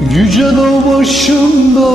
Yüce dağ başında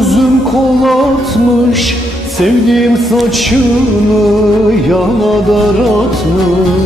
üzüm kol atmış Sevdiğim saçını yana daratmış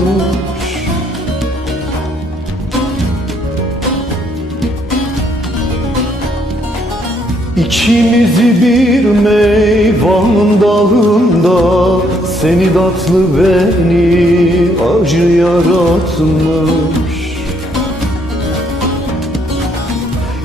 İkimizi bir meyvanın dalında Seni tatlı beni acı yaratmış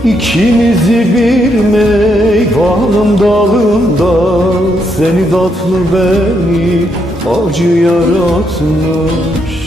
İkimizi bir meyvanın dalında Seni tatlı beni acı yaratmış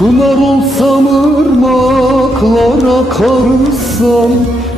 Pınar olsam ırmaklara karışsam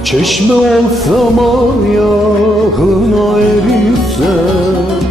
Çeşme olsam ayağına erisem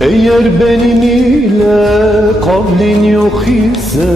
Eğer benim ile kavlin yok ise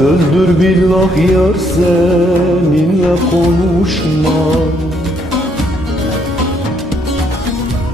Öldür billah yar seninle konuşmam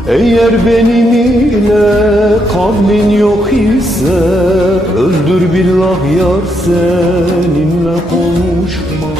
Eğer benim ile kavlin yok ise Öldür billah yar seninle konuşma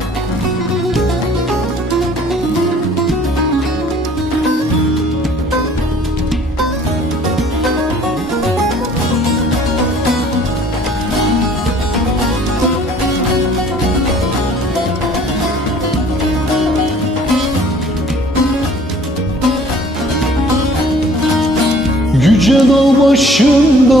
Yüce dağ başında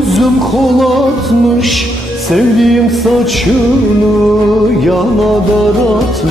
üzüm kol atmış Sevdiğim saçını yana daratmış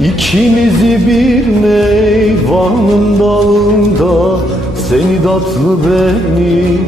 İkimizi bir meyvanın dalında Seni tatlı beni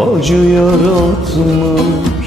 acı yaratmış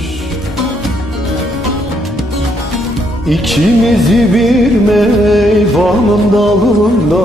İkimizi bir meyvanın dalında.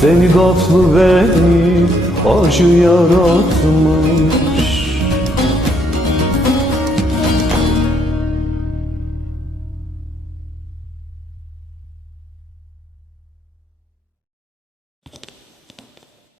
Seni tatlı beni acı yaratmış